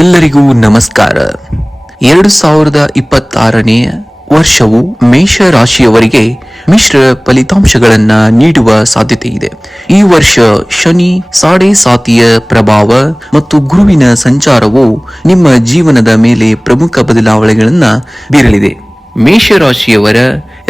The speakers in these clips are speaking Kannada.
ಎಲ್ಲರಿಗೂ ನಮಸ್ಕಾರ. ಎರಡು ಸಾವಿರದ ಇಪ್ಪತ್ತಾರನೇ ವರ್ಷವು ಮೇಷ ರಾಶಿಯವರಿಗೆ ಮಿಶ್ರ ಫಲಿತಾಂಶಗಳನ್ನ ನೀಡುವ ಸಾಧ್ಯತೆ ಇದೆ. ಈ ವರ್ಷ ಶನಿ, ಸಾಡೆ ಸಾತಿಯ ಪ್ರಭಾವ ಮತ್ತು ಗುರುವಿನ ಸಂಚಾರವು ನಿಮ್ಮ ಜೀವನದ ಮೇಲೆ ಪ್ರಮುಖ ಬದಲಾವಣೆಗಳನ್ನ ಬೀರಲಿದೆ. ಮೇಷರಾಶಿಯವರ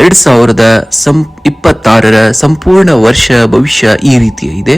ಎರಡ್ ಸಾವಿರದ ಸಂ, ಇಪ್ಪತ್ತಾರರ ಸಂಪೂರ್ಣ ವರ್ಷ ಭವಿಷ್ಯ ಈ ರೀತಿಯ ಇದೆ.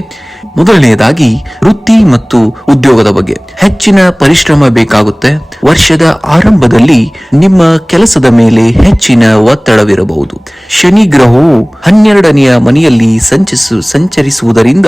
ಮೊದಲನೆಯದಾಗಿ ವೃತ್ತಿ ಮತ್ತು ಉದ್ಯೋಗದ ಬಗ್ಗೆ. ಹೆಚ್ಚಿನ ಪರಿಶ್ರಮ ಬೇಕಾಗುತ್ತೆ. ವರ್ಷದ ಆರಂಭದಲ್ಲಿ ನಿಮ್ಮ ಕೆಲಸದ ಮೇಲೆ ಹೆಚ್ಚಿನ ಒತ್ತಡವಿರಬಹುದು. ಶನಿ ಗ್ರಹವು ಹನ್ನೆರಡನೆಯ ಮನೆಯಲ್ಲಿ ಸಂಚಿಸು ಸಂಚರಿಸುವುದರಿಂದ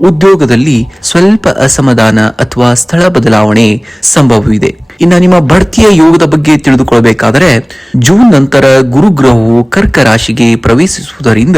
ಉದ್ಯೋಗದಲ್ಲಿ ಸ್ವಲ್ಪ ಅಸಮಾಧಾನ ಅಥವಾ ಸ್ಥಳ ಬದಲಾವಣೆ ಸಂಭವವಿದೆ. ಇನ್ನು ನಿಮ್ಮ ಬಡ್ತಿಯ ಯೋಗದ ಬಗ್ಗೆ ತಿಳಿದುಕೊಳ್ಳಬೇಕಾದರೆ ಜೂನ್ ನಂತರ ಗುರುಗ್ರಹವು ಕರ್ಕ ರಾಶಿಗೆ ಪ್ರವೇಶಿಸುವುದರಿಂದ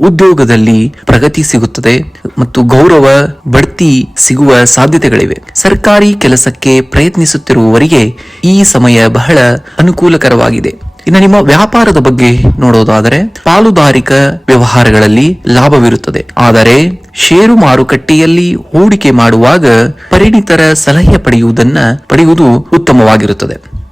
ಉದ್ಯೋಗದಲ್ಲಿ ಪ್ರಗತಿ ಸಿಗುತ್ತದೆ ಮತ್ತು ಗೌರವ, ಬಡ್ತಿ ಸಿಗುವ ಸಾಧ್ಯತೆಗಳಿವೆ. ಸರ್ಕಾರಿ ಕೆಲಸಕ್ಕೆ ಪ್ರಯತ್ನಿಸುತ್ತಿರುವವರಿಗೆ ಈ ಸಮಯ ಬಹಳ ಅನುಕೂಲಕರವಾಗಿದೆ. ಇನ್ನು ನಿಮ್ಮ ವ್ಯಾಪಾರದ ಬಗ್ಗೆ ನೋಡೋದಾದರೆ ಪಾಲುದಾರಿಕ ವ್ಯವಹಾರಗಳಲ್ಲಿ ಲಾಭವಿರುತ್ತದೆ. ಆದರೆ ಷೇರು ಮಾರುಕಟ್ಟೆಯಲ್ಲಿ ಹೂಡಿಕೆ ಮಾಡುವಾಗ ಪರಿಣಿತರ ಸಲಹೆ ಪಡೆಯುವುದನ್ನ ಪಡೆಯುವುದು ಉತ್ತಮವಾಗಿರುತ್ತದೆ.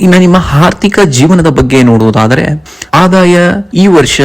ಇನ್ನು ನಿಮ್ಮ ಆರ್ಥಿಕ ಜೀವನದ ಬಗ್ಗೆ ನೋಡುವುದಾದರೆ ಆದಾಯ ಈ ವರ್ಷ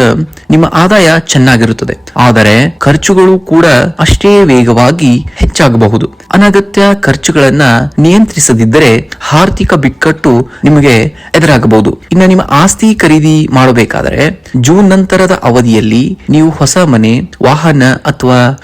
ನಿಮ್ಮ ಆದಾಯ ಚೆನ್ನಾಗಿರುತ್ತದೆ. ಆದರೆ ಖರ್ಚುಗಳು ಕೂಡ ಅಷ್ಟೇ ವೇಗವಾಗಿ ಹೆಚ್ಚಾಗಬಹುದು. ಅನಗತ್ಯ ಖರ್ಚುಗಳನ್ನ ನಿಯಂತ್ರಿಸದಿದ್ದರೆ ಆರ್ಥಿಕ ಬಿಕ್ಕಟ್ಟು ನಿಮಗೆ ಎದುರಾಗಬಹುದು. ಇನ್ನು ನಿಮ್ಮ ಆಸ್ತಿ ಖರೀದಿ ಮಾಡಬೇಕಾದರೆ ಜೂನ್ ನಂತರದ ಅವಧಿಯಲ್ಲಿ ನೀವು ಹೊಸ ಮನೆ, ವಾಹನ ಅಥವಾ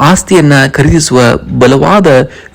ಆಸ್ತಿಯನ್ನ ಖರೀದಿಸುವ ಬಲವಾದ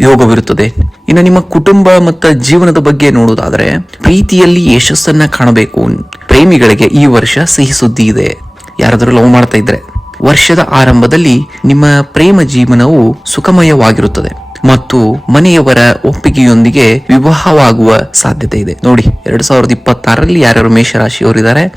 ಯೋಗವಿರುತ್ತದೆ. ಇನ್ನು ನಿಮ್ಮ ಕುಟುಂಬ ಮತ್ತು ಜೀವನದ ಬಗ್ಗೆ ನೋಡೋದಾದರೆ, ಪ್ರೀತಿಯಲ್ಲಿ ಯಶಸ್ಸನ್ನ ಕಾಣಬೇಕು. ಪ್ರೇಮಿಗಳಿಗೆ ಈ ವರ್ಷ ಸಿಹಿ ಸುದ್ದಿ ಇದೆ. ಯಾರಾದರೂ ಲವ್ ಮಾಡ್ತಾ ಇದ್ರೆ, ವರ್ಷದ ಆರಂಭದಲ್ಲಿ ನಿಮ್ಮ ಪ್ರೇಮ ಜೀವನವು ಸುಖಮಯವಾಗಿರುತ್ತದೆ ಮತ್ತು ಮನೆಯವರ ಒಪ್ಪಿಗೆಯೊಂದಿಗೆ ವಿವಾಹವಾಗುವ ಸಾಧ್ಯತೆ ಇದೆ. ನೋಡಿ, ಎರಡು ಸಾವಿರದ ಇಪ್ಪತ್ತಾರರಲ್ಲಿ ಯಾರ್ಯಾರು ಮೇಷರಾಶಿಯವರಿದ್ದಾರೆ,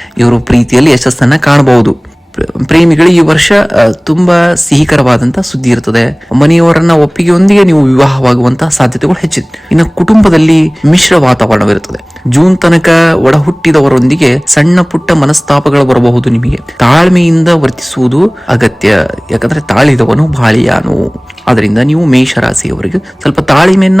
ಇವರು ಪ್ರೀತಿಯಲ್ಲಿ ಯಶಸ್ಸನ್ನ ಕಾಣಬಹುದು. ಪ್ರ- ಪ್ರೇಮಿಗಳಿಗೆ ಈ ವರ್ಷ ತುಂಬಾ ಸಿಹಿಕರವಾದಂತ ಸುದ್ದಿ ಇರ್ತದೆ. ಮನೆಯವರನ್ನ ಒಪ್ಪಿಗೆಯೊಂದಿಗೆ ನೀವು ವಿವಾಹವಾಗುವಂತಹ ಸಾಧ್ಯತೆಗಳು ಹೆಚ್ಚಿದೆ. ಇನ್ನು ಕುಟುಂಬದಲ್ಲಿ ಮಿಶ್ರ ವಾತಾವರಣವಿರುತ್ತದೆ ಜೂನ್ ತನಕ ಒಡ ಹುಟ್ಟಿದವರೊಂದಿಗೆ ಸಣ್ಣ ಪುಟ್ಟ ಮನಸ್ತಾಪಗಳು ಬರಬಹುದು ನಿಮಗೆ. ತಾಳ್ಮೆಯಿಂದ ವರ್ತಿಸುವುದು ಅಗತ್ಯ. ಯಾಕಂದ್ರೆ ತಾಳಿದವನು ಬಾಳಿಯಾನು ಅದರಿಂದ ನೀವು ಮೇಷರಾಶಿಯವರಿಗೆ ಸ್ವಲ್ಪ ತಾಳ್ಮೆಯನ್ನ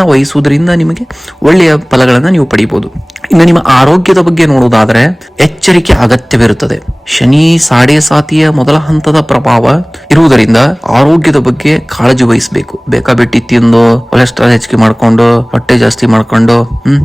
ವಹಿಸುವುದರಿಂದ ನಿಮಗೆ ಒಳ್ಳೆಯ ಫಲಗಳನ್ನು ನೀವು ಪಡೆಯಬಹುದು ಇನ್ನು ನಿಮ್ಮ ಆರೋಗ್ಯದ ಬಗ್ಗೆ ನೋಡುವುದಾದರೆ ಎಚ್ಚರಿಕೆ ಅಗತ್ಯವಿರುತ್ತದೆ. ಶನಿ ಸಾಡೆ ಸಾತಿಯ ಮೊದಲ ಹಂತದ ಪ್ರಭಾವ ಇರುವುದರಿಂದ ಆರೋಗ್ಯದ ಬಗ್ಗೆ ಕಾಳಜಿ ವಹಿಸಬೇಕು. ಬೇಕಾಬಿಟ್ಟಿ ತಿಂದು ಕೊಲೆಸ್ಟ್ರಾಲ್ ಹೆಚ್ಚಿಗೆ ಮಾಡ್ಕೊಂಡು, ಹೊಟ್ಟೆ ಜಾಸ್ತಿ ಮಾಡ್ಕೊಂಡು, ಹ್ಮ್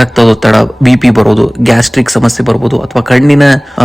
ರಕ್ತದೊತ್ತಡ ಬಿ ಪಿ ಬರೋದು ಗ್ಯಾಸ್ಟ್ರಿಕ್ ಸಮಸ್ಯೆ ಬರ್ಬೋದು, ಅಥವಾ ಕಣ್ಣಿನ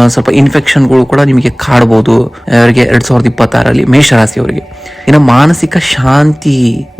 ಸ್ವಲ್ಪ ಇನ್ಫೆಕ್ಷನ್ಗಳು ಕೂಡ ನಿಮಗೆ ಕಾಡಬಹುದು ಅವರಿಗೆ ಎರಡ್ ಸಾವಿರದ ಇಪ್ಪತ್ತಾರಲ್ಲಿ ಮೇಷರಾಶಿಯವರಿಗೆ. ಇನ್ನು ಮಾನಸಿಕ ಶಾಂತಿ,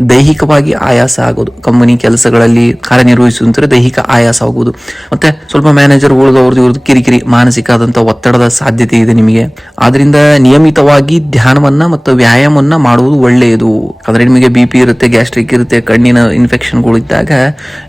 ದೈಹಿಕವಾಗಿ ಆಯಾಸ ಆಗೋದು. ಕಂಪನಿ ಕೆಲಸಗಳಲ್ಲಿ ಕಾರ್ಯನಿರ್ವಹಿಸುವಂತ ದೈಹಿಕ ಆಯಾಸ ಆಗುವುದು ಮತ್ತೆ ಸ್ವಲ್ಪ ಮ್ಯಾನೇಜರ್ ಉಳಿದವ್ರದ್ದು ಇವ್ರದ್ದು ಕಿರಿಕಿರಿ, ಮಾನಸಿಕ ಆದಂತಹ ಒತ್ತಡದ ಸಾಧ್ಯತೆ ಇದೆ ನಿಮಗೆ. ಆದ್ರಿಂದ ನಿಯಮಿತವಾಗಿ ಧ್ಯಾನವನ್ನ ಮತ್ತು ವ್ಯಾಯಾಮವನ್ನ ಮಾಡುವುದು ಒಳ್ಳೆಯದು. ಅಂದ್ರೆ ನಿಮಗೆ ಬಿ ಪಿ ಇರುತ್ತೆ ಗ್ಯಾಸ್ಟ್ರಿಕ್ ಇರುತ್ತೆ, ಕಣ್ಣಿನ ಇನ್ಫೆಕ್ಷನ್ಗಳು ಇದ್ದಾಗ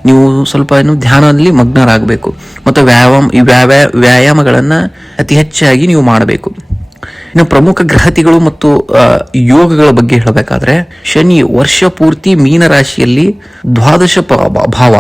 ನೀವು ಸ್ವಲ್ಪ ಏನು ಧ್ಯಾನದಲ್ಲಿ ಮಗ್ನರಾಗಬೇಕು. ಮತ್ತು ವ್ಯಾಯಾಮ ವ್ಯಾಯಾಮಗಳನ್ನ ಅತಿ ಹೆಚ್ಚಾಗಿ ನೀವು ಮಾಡಬೇಕು. ಇನ್ನು ಪ್ರಮುಖ ಗ್ರಹತಿಗಳು ಮತ್ತು ಯೋಗಗಳ ಬಗ್ಗೆ ಹೇಳಬೇಕಾದ್ರೆ ಶನಿ ವರ್ಷ ಪೂರ್ತಿ ಮೀನರಾಶಿಯಲ್ಲಿ ದ್ವಾದಶ ಪ- ಭಾವ.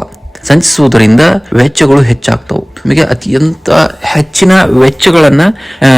ಸಂಚಿಸುವುದರಿಂದ ವೆಚ್ಚಗಳು ಹೆಚ್ಚಾಗ್ತವೆ. ನಿಮಗೆ ಅತ್ಯಂತ ಹೆಚ್ಚಿನ ವೆಚ್ಚಗಳನ್ನ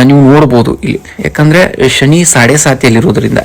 ನೀವು ನೋಡಬಹುದು ಇಲ್ಲಿ. ಯಾಕಂದ್ರೆ ಶನಿ ಸಾಡೆ ಸಾತಿಯಲ್ಲಿರುವುದರಿಂದ.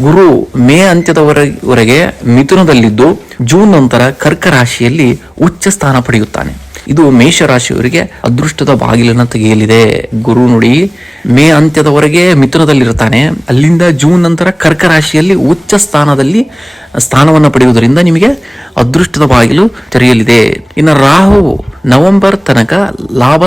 ಗುರು ಮೇ ಅಂತ್ಯದವರೆಗೆ ಮಿಥುನದಲ್ಲಿದ್ದು ಜೂನ್ ನಂತರ ಕರ್ಕ ರಾಶಿಯಲ್ಲಿ ಉಚ್ಚ ಸ್ಥಾನ ಪಡೆಯುತ್ತಾನೆ. ಇದು ಮೇಷರಾಶಿಯವರಿಗೆ ಅದೃಷ್ಟದ ಬಾಗಿಲನ್ನು ತೆಗೆಯಲಿದೆ. ಗುರು ನುಡಿ, ಮೇ ಅಂತ್ಯದವರೆಗೆ ಮಿಥುನದಲ್ಲಿರ್ತಾನೆ. ಅಲ್ಲಿಂದ ಜೂನ್ ನಂತರ ಕರ್ಕ ರಾಶಿಯಲ್ಲಿ ಉಚ್ಚ ಸ್ಥಾನದಲ್ಲಿ ಸ್ಥಾನವನ್ನು ಪಡೆಯುವುದರಿಂದ ನಿಮಗೆ ಅದೃಷ್ಟದ ಬಾಗಿಲು ತೆರೆಯಲಿದೆ. ಇನ್ನು ರಾಹು ನವೆಂಬರ್ ತನಕ ಲಾಭ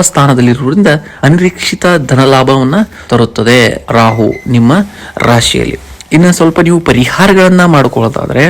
ಸ್ಥಾನದಲ್ಲಿರುವುದರಿಂದ ಅನಿರೀಕ್ಷಿತ ಧನ ಲಾಭವನ್ನ ತರುತ್ತದೆ ರಾಹು ನಿಮ್ಮ ರಾಶಿಯಲ್ಲಿ. ಇನ್ನು ಸ್ವಲ್ಪ ನೀವು ಪರಿಹಾರಗಳನ್ನು ಮಾಡಿಕೊಳ್ಳೋದಾದರೆ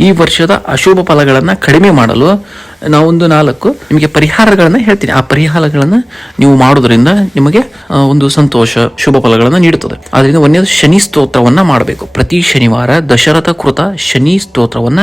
ಈ ವರ್ಷದ ಅಶುಭ ಫಲಗಳನ್ನು ಕಡಿಮೆ ಮಾಡಲು ನಾವೊಂದು ನಾಲ್ಕು ನಿಮಗೆ ಪರಿಹಾರಗಳನ್ನ ಹೇಳ್ತೀನಿ. ಆ ಪರಿಹಾರಗಳನ್ನ ನೀವು ಮಾಡೋದ್ರಿಂದ ನಿಮಗೆ ಒಂದು ಸಂತೋಷ, ಶುಭ ಫಲಗಳನ್ನ ನೀಡುತ್ತದೆ. ಅದರಿಂದ ಒಂದೇ ಶನಿ ಸ್ತೋತ್ರವನ್ನ ಮಾಡಬೇಕು. ಪ್ರತಿ ಶನಿವಾರ ದಶರಥ ಕೃತ ಶನಿ ಸ್ತೋತ್ರವನ್ನ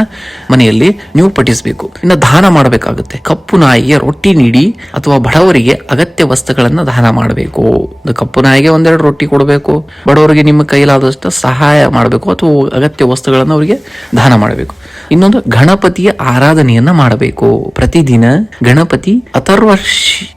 ಮನೆಯಲ್ಲಿ ನೀವು ಪಠಿಸಬೇಕು. ಇನ್ನು ದಾನ ಮಾಡಬೇಕಾಗುತ್ತೆ. ಕಪ್ಪು ನಾಯಿಗೆ ರೊಟ್ಟಿ ನೀಡಿ ಅಥವಾ ಬಡವರಿಗೆ ಅಗತ್ಯ ವಸ್ತುಗಳನ್ನ ದಾನ ಮಾಡಬೇಕು. ಕಪ್ಪು ನಾಯಿಗೆ ಒಂದೆರಡು ರೊಟ್ಟಿ ಕೊಡಬೇಕು. ಬಡವರಿಗೆ ನಿಮ್ಮ ಕೈಲಾದಷ್ಟು ಸಹಾಯ ಮಾಡಬೇಕು ಅಥವಾ ಅಗತ್ಯ ವಸ್ತುಗಳನ್ನು ಅವರಿಗೆ ದಾನ ಮಾಡಬೇಕು. ಇನ್ನೊಂದು ಗಣಪತಿಯ ಆರಾಧನೆಯನ್ನ ಮಾಡಬೇಕು. ಪ್ರತಿದಿನ ಗಣಪತಿ ಅಥರ್ವ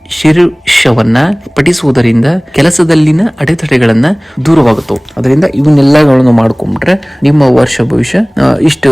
ಶೀರ್ಷವನ್ನ ಪಠಿಸುವುದರಿಂದ ಕೆಲಸದಲ್ಲಿನ ಅಡೆತಡೆಗಳನ್ನ ದೂರವಾಗುತ್ತವೆ. ಅದರಿಂದ ಇವನ್ನೆಲ್ಲಗಳನ್ನು ಮಾಡ್ಕೊಂಡ್ರೆ ನಿಮ್ಮ ವರ್ಷ ಭವಿಷ್ಯ ಇಷ್ಟು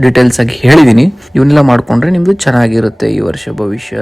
ಡೀಟೇಲ್ಸ್ ಆಗಿ ಹೇಳಿದೀನಿ. ಇವನ್ನೆಲ್ಲ ಮಾಡ್ಕೊಂಡ್ರೆ ನಿಮ್ದು ಚೆನ್ನಾಗಿರುತ್ತೆ ಈ ವರ್ಷ ಭವಿಷ್ಯ.